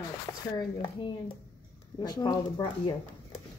kind of turn your hand, This like one? follow the bra, yeah.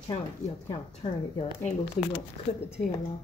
Kind of, yeah, kind of turn it, yeah, angle so you don't cut the tail off.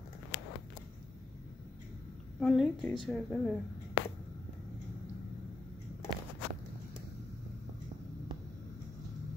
I need these here, ahead.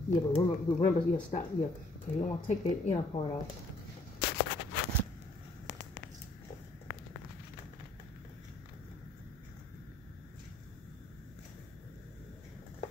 Yeah, but remember, remember, yeah, stop, yeah, you don't wanna take that inner part off.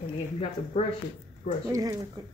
And then if you have to brush it, brush it. hang real quick.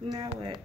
Now what?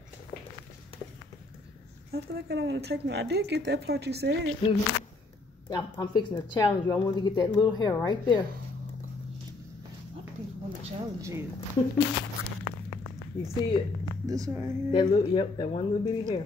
I feel like I don't want to take no. I did get that part you said. Mm-hmm. Yeah, I'm, I'm fixing to challenge you. I want to get that little hair right there. I don't want to challenge you. You see it? This one right here. That little, yep, that one little bitty hair.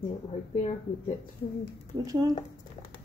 Yeah, right there, get that. Which one?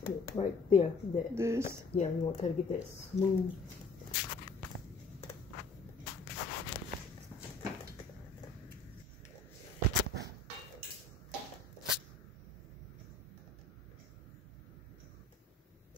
yeah, right there, that, This. yeah, you want to try to get that smooth.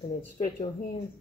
And then stretch your hand.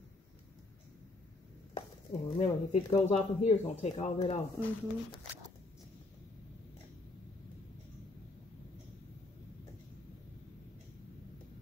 And remember, if it goes off in here, it's gonna take all that off. Mm-hmm.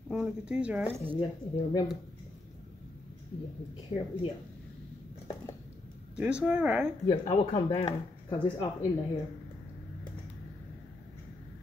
I want to get these right. And yeah, and then remember, yeah, be careful, yeah. This way, right? Yeah, I will come down because it's up in the hair.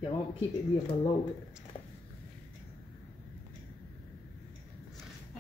Yeah, I won't keep it yeah, below it.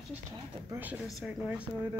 Just tried to brush it a certain way so it